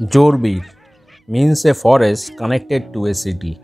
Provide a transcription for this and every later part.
Jorbeer means a forest connected to a city.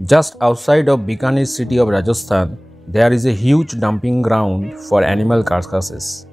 Just outside of Bikaner city of Rajasthan, there is a huge dumping ground for animal carcasses.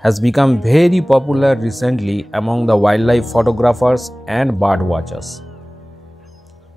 Has become very popular recently among the wildlife photographers and bird watchers.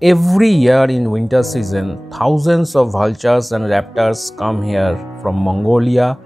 Every year in winter season, thousands of vultures and raptors come here from Mongolia,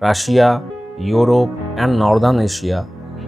Russia, Europe and Northern Asia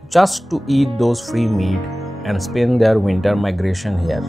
just to eat those free meat and spend their winter migration here.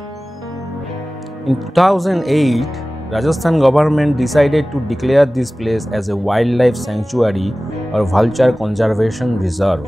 In 2008, Rajasthan government decided to declare this place as a wildlife sanctuary or vulture conservation reserve.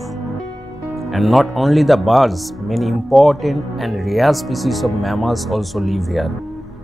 And not only the birds, many important and rare species of mammals also live here,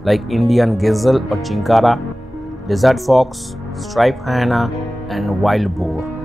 like Indian gazelle or chinkara, desert fox, striped hyena, and wild boar.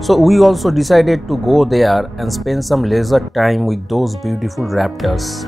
So we also decided to go there and spend some leisure time with those beautiful raptors.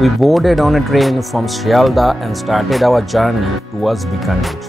We boarded on a train from Sealdah and started our journey towards Bikaner.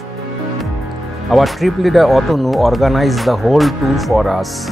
Our trip leader Atanu organized the whole tour for us.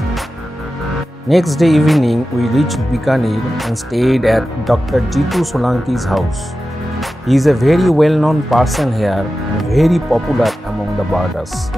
Next day evening, we reached Bikaner and stayed at Dr. Jitu Solanki's house. He is a very well-known person here and very popular among the birders.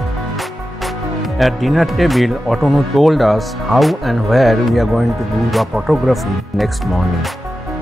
At dinner table, Atanu told us how and where we are going to do the photography next morning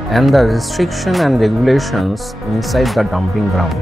and the restriction and regulations inside the dumping ground.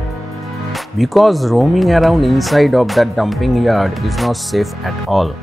Because roaming around inside of that dumping yard is not safe at all.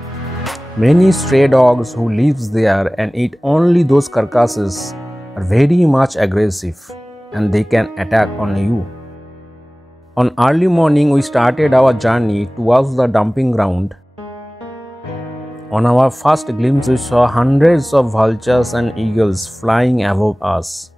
Many stray dogs who lives there and eat only those carcasses are very much aggressive and they can attack on you. On early morning we started our journey towards the dumping ground on our first glimpse, we saw hundreds of vultures and eagles flying above us.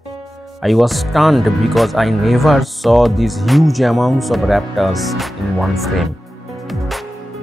I was stunned because I never saw these huge amounts of raptors in one frame.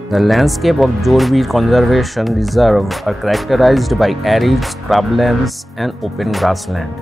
The landscape of Jorbeer Conservation Reserve are characterized by arid scrublands and open grassland.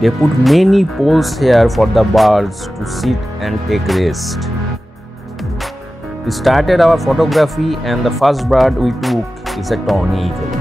They put many poles here for the birds to sit and take rest. We started our photography and the first bird we took is a tawny eagle.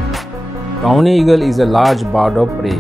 Tawny eagle is a large bird of prey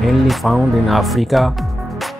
mainly found in Africa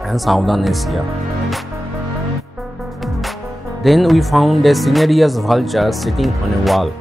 and Southern Asia. Then we found a cinereous vulture sitting on a wall.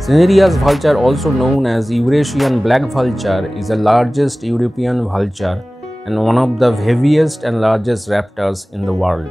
Cinereous vulture also known as Eurasian black vulture is the largest European vulture and one of the heaviest and largest raptors in the world.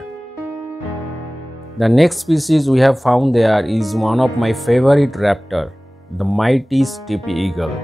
The next species we have found there is one of my favorite raptor, the mighty steppe eagle.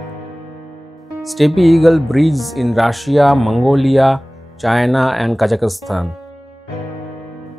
Steppe eagle breeds in Russia, Mongolia, China and Kazakhstan.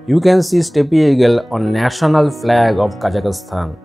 You can see steppe eagle on national flag of Kazakhstan.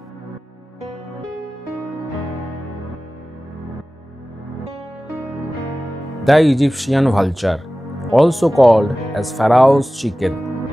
The Egyptian vulture, also called as Pharaoh's chicken.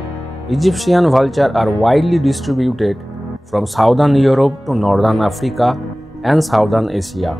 Egyptian vulture are widely distributed from southern Europe to northern Africa and Southern Asia.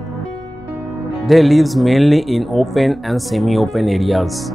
They live mainly in open and semi-open areas.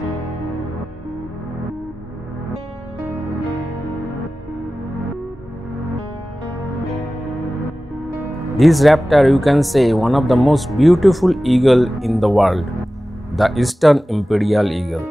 This raptor you can say one of the most beautiful eagle in the world, the eastern imperial eagle.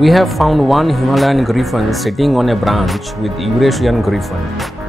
We have found one Himalayan griffon sitting on a branch with Eurasian griffon.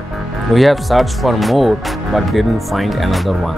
We have searched for more but didn't find another one.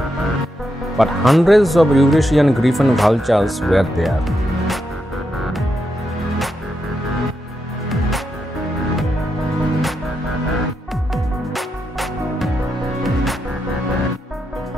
But hundreds of Eurasian griffon vultures were there.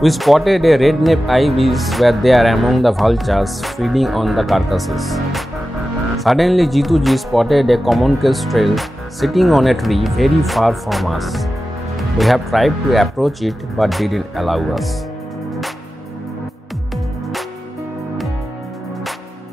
We spotted a red-naped ibis were there among the vultures feeding on the carcasses. Suddenly Jituji spotted a common kestrel sitting on a tree very far from us. We have tried to approach it but didn't allow us.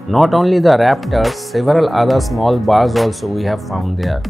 Not only the raptors, several other small birds also we have found there.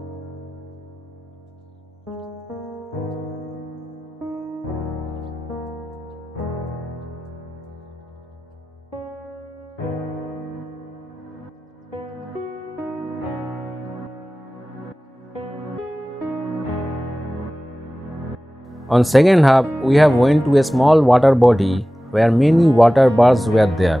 On second half, we have went to a small water body where many water birds were there.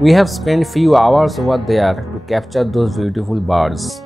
We have spent few hours over there to capture those beautiful birds.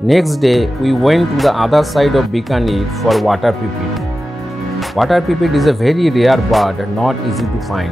Next day, we went to the other side of Bikaner for water pipit. Water pipit is a very rare bird, not easy to find.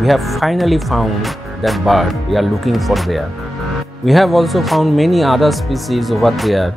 We have finally found that bird we are looking for there. We have also found many other species over there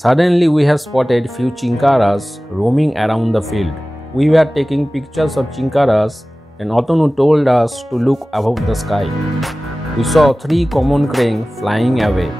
Suddenly we have spotted few chinkaras roaming around the field. We were taking pictures of chinkaras and Atanu told us to look above the sky. We saw three common crane flying away.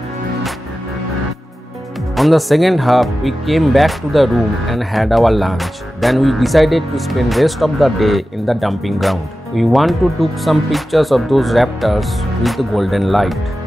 On the second half, we came back to the room and had our lunch. Then we decided to spend rest of the day in the dumping ground. We want to took some pictures of those raptors with the golden light.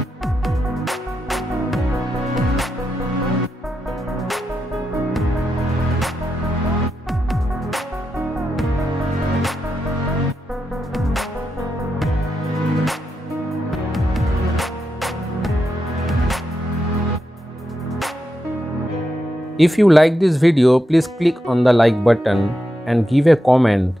If you like this video, please click on the like button and give a comment.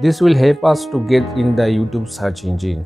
This will help us to get in the YouTube search engine.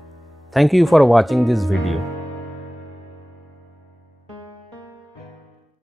Thank you for watching this video.